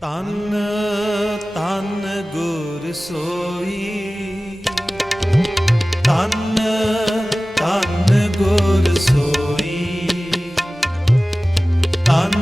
ਤਨ ਤਨ ਗੁਰ ਸੋਈ। ਤਨ ਤਨ ਗੁਰ ਸੋਈ। ਤਨ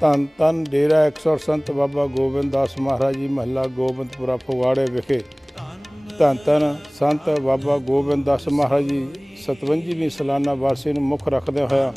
ਧੰਨ ਧੰਨ ਡੇਰਾ 100 ਸੰਤ ਬਾਬਾ ਗੋਬਿੰਦ ਦਾਸ ਮਹਾਰਾਜ ਜੀ, ਮਹੱਲਾ ਗੋਬਿੰਦਪੁਰਾ ਫਗਵਾੜੇ ਵਿਖੇ ਧੰਨ ਧੰਨ ਸੰਤ ਬਾਬਾ ਗੋਬਿੰਦ ਦਾਸ ਮਹਾਰਾਜ ਜੀ 57ਵੀਂ ਸਾਲਾਨਾ ਵਾਰਸੀ ਨੂੰ ਮੁੱਖ ਰੱਖਦੇ ਹੋਇਆ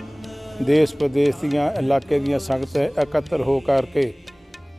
ਦੇਸ਼ ਪ੍ਰਦੇਸ਼ ਦੀਆਂ ਇਲਾਕੇ ਦੀਆਂ ਸੰਗਤਾਂ ਇਕੱਤਰ ਹੋ ਕਰਕੇ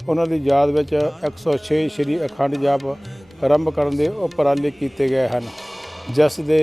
ਉਹਨਾਂ ਦੀ ਯਾਦ ਵਿੱਚ 106 ਸ੍ਰੀ ਅਖੰਡ ਜਾਪ ਆਰੰਭ ਕਰਨ ਦੇ ਉਪਰਾਲੇ ਕੀਤੇ ਗਏ ਹਨ। ਜਿਸ ਦੇ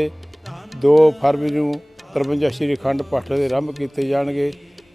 2 ਫਰਵਰੀ ਨੂੰ 53 ਸ੍ਰੀ ਅਖੰਡ ਪਾਠ ਦੇ ਆਰੰਭ ਕੀਤੇ ਜਾਣਗੇ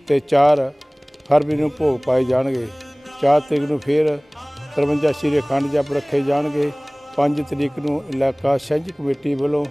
ਤੇ 4 ਫਰਵਰੀ ਨੂੰ ਭੋਗ ਪਾਏ ਜਾਣਗੇ। 4 ਤਰੀਕ ਨੂੰ ਫਿਰ 53 ਸ੍ਰੀ ਅਖੰਡ ਜਾਪ ਰੱਖੇ ਜਾਣਗੇ। 5 ਤਰੀਕ ਨੂੰ ਇਲਾਕਾ ਛਿੰਝ ਕਮੇਟੀ ਵੱਲੋਂ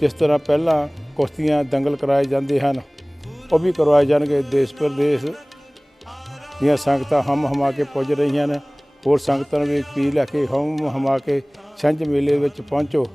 ਜਿਸ ਤਰ੍ਹਾਂ ਪਹਿਲਾਂ ਕੁਸ਼ਤੀਆਂ ਦੰਗਲ ਕਰਾਏ ਜਾਂਦੇ ਹਨ, ਉਹ ਵੀ ਕਰਵਾਏ ਜਾਣਗੇ। ਦੇਸ਼ ਪ੍ਰਦੇਸ਼ ਦੀਆਂ ਸੰਗਤਾਂ ਹਮ ਹਮਾ ਕੇ ਪੁੱਜ ਰਹੀਆਂ ਨੇ। ਹੋਰ ਸੰਗਤਾਂ ਨੂੰ ਵੀ ਅਪੀਲ ਹੈ ਕਿ ਹਮ ਹਮਾ ਕੇ ਛਿੰਝ ਮੇਲੇ ਵਿੱਚ ਪਹੁੰਚੋ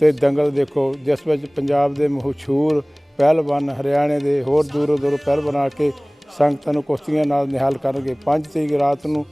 ਤੇ ਦੰਗਲ ਦੇਖੋ। ਜਿਸ ਵਿੱਚ ਪੰਜਾਬ ਦੇ ਮਸ਼ਹੂਰ ਪਹਿਲਵਾਨ ਹਰਿਆਣੇ ਦੇ ਹੋਰ ਦੂਰੋਂ ਦੂਰੋਂ ਪਹਿਲਵਾਨ ਆ ਕੇ ਸੰਗਤਾਂ ਨੂੰ ਕੁਸ਼ਤੀਆਂ ਨਾਲ ਨਿਹਾਲ ਕਰਨਗੇ। 5 ਤਰੀਕ ਰਾਤ ਨੂੰ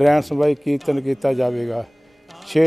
ਰੈਣ ਸਭਾਈ ਕੀਰਤਨ ਕੀਤਾ ਜਾਵੇਗਾ। 6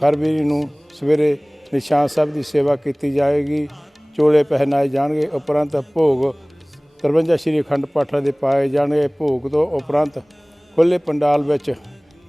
ਫਰਵਰੀ ਨੂੰ ਸਵੇਰੇ ਨਿਸ਼ਾਨ ਸਾਹਿਬ ਦੀ ਸੇਵਾ ਕੀਤੀ ਜਾਏਗੀ। ਚੋਲੇ ਪਹਿਨਾਏ ਜਾਣਗੇ, ਉਪਰੰਤ ਭੋਗ 53 ਸ਼੍ਰੀ ਅਖੰਡ ਪਾਠਾਂ ਦੇ ਪਾਏ ਜਾਣਗੇ। ਭੋਗ ਤੋਂ ਉਪਰੰਤ ਖੁੱਲੇ ਪੰਡਾਲ ਵਿੱਚ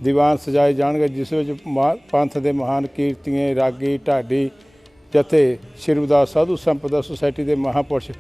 ਦੀਵਾਨ ਸਜਾਏ ਜਾਣਗੇ, ਜਿਸ ਵਿੱਚ ਮਾ- ਪੰਥ ਦੇ ਮਹਾਨ ਕੀਰਤੀਏ ਰਾਗੀ, ਢਾਡੀ, ਜਥੇ, ਸ਼੍ਰੀ ਉਦਾਸ ਸਾਧੂ ਸੰਪਦਾ ਸੁਸਾਇਟੀ ਦੇ ਮਹਾਪੁਰਸ਼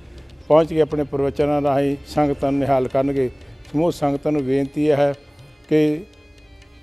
ਪਹੁੰਚ ਕੇ ਆਪਣੇ ਪ੍ਰਵਚਨਾਂ ਰਾਹੀਂ ਸੰਗਤਾਂ ਨੂੰ ਨਿਹਾਲ ਕਰਨਗੇ। ਸਮੂਹ ਸੰਗਤਾਂ ਨੂੰ ਬੇਨਤੀ ਹੈ ਕਿ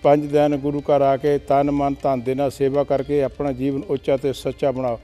ਪੰਜ ਦਿਨ ਗੁਰੂ ਘਰ ਆ ਕੇ ਤਨ ਮਨ ਧਨ ਦੇ ਨਾਲ ਸੇਵਾ ਕਰਕੇ ਆਪਣਾ ਜੀਵਨ ਉੱਚਾ ਤੇ ਸੱਚਾ ਬਣਾਓ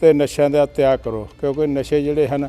ਤੇ ਨਸ਼ਿਆਂ ਦਾ ਤਿਆਗ ਕਰੋ, ਕਿਉਂਕਿ ਨਸ਼ੇ ਜਿਹੜੇ ਹਨ,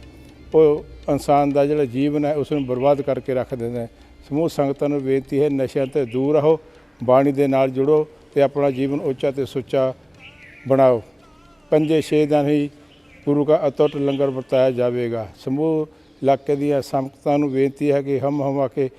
ਉਹ ਇਨਸਾਨ ਦਾ ਜਿਹੜਾ ਜੀਵਨ ਹੈ ਉਸ ਨੂੰ ਬਰਬਾਦ ਕਰਕੇ ਰੱਖ ਦਿੰਦੇ ਨੇ। ਸਮੂਹ ਸੰਗਤਾਂ ਨੂੰ ਬੇਨਤੀ ਹੈ, ਨਸ਼ਿਆਂ ਤੋਂ ਦੂਰ ਰਹੋ, ਬਾਣੀ ਦੇ ਨਾਲ ਜੁੜੋ ਤੇ ਆਪਣਾ ਜੀਵਨ ਉੱਚਾ ਤੇ ਸੁੱਚਾ ਬਣਾਓ। ਪੰਜੇ ਛੇ ਦਿਨ ਹੀ ਗੁਰੂ ਦਾ ਅਤੁੱਟ ਲੰਗਰ ਵਰਤਾਇਆ ਜਾਵੇਗਾ। ਸਮੂਹ ਇਲਾਕੇ ਦੀਆਂ ਸੰਗਤਾਂ ਨੂੰ ਬੇਨਤੀ ਹੈ ਕਿ ਹਮ ਹਮਾ ਕੇ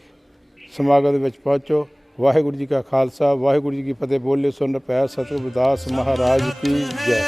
ਸਮਾਗਮ ਦੇ ਵਿੱਚ ਪਹੁੰਚੋ। ਵਾਹਿਗੁਰੂ ਜੀ ਕਾ ਖਾਲਸਾ, ਵਾਹਿਗੁਰੂ ਜੀ ਕੀ ਫਤਿਹ। ਬੋਲੇ ਸੁਣ ਪੈ ਸਤਿਗੁਰ ਦਾਸ ਮਹਾਰਾਜ ਕੀ ਜੈ।